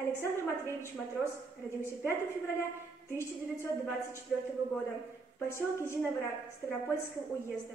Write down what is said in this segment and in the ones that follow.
Александр Матвеевич Матрос родился 5 февраля 1924 года в поселке Зиновраг Ставропольского уезда.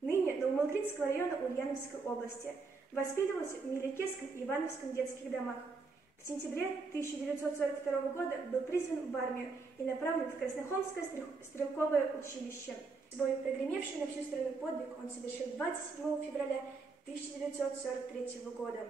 Ныне Новомолклинского района Ульяновской области. Воспитывался в Меликесском и Ивановском детских домах. В сентябре 1942 года был призван в армию и направлен в Краснохолмское стрелковое училище. Свой прогремевший на всю страну подвиг он совершил 27 февраля 1943 года.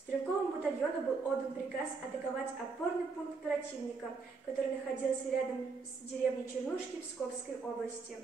Стрелковому батальону был отдан приказ атаковать опорный пункт противника, который находился рядом с деревней Чернушки Псковской области.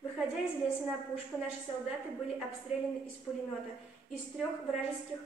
Выходя из леса на опушку, наши солдаты были обстреляны из пулемета из трех вражеских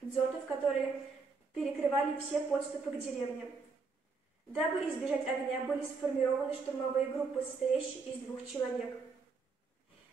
дзотов, которые перекрывали все подступы к деревне. Дабы избежать огня, были сформированы штурмовые группы, состоящие из двух человек.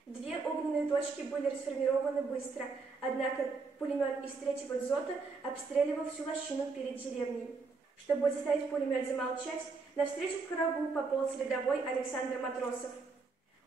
Две огненные точки были расформированы быстро, однако пулемет из третьего дзота обстреливал всю лощину перед деревней. Чтобы заставить пулемет замолчать, навстречу к врагу пополз рядовой Александр Матросов.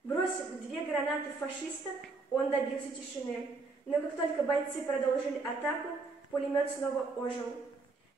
Бросив две гранаты фашиста, он добился тишины. Но как только бойцы продолжили атаку, пулемет снова ожил.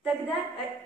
Тогда э,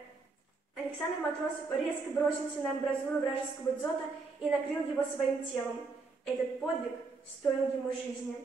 Александр Матросов резко бросился на амбразуру вражеского дзота и накрыл его своим телом. Этот подвиг стоил ему жизни.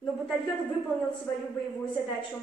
Но батальон выполнил свою боевую задачу.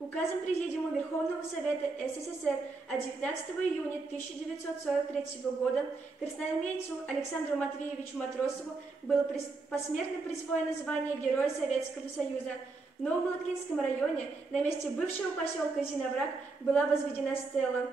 Указом Президиума Верховного Совета СССР от 19 июня 1943 года красноармейцу Александру Матвеевичу Матросову было посмертно присвоено звание Героя Советского Союза. В Новомолоклинском районе на месте бывшего поселка Зиновраг была возведена стела.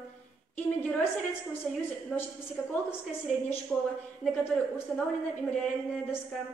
Имя Героя Советского Союза носит Высококолковская средняя школа, на которой установлена мемориальная доска.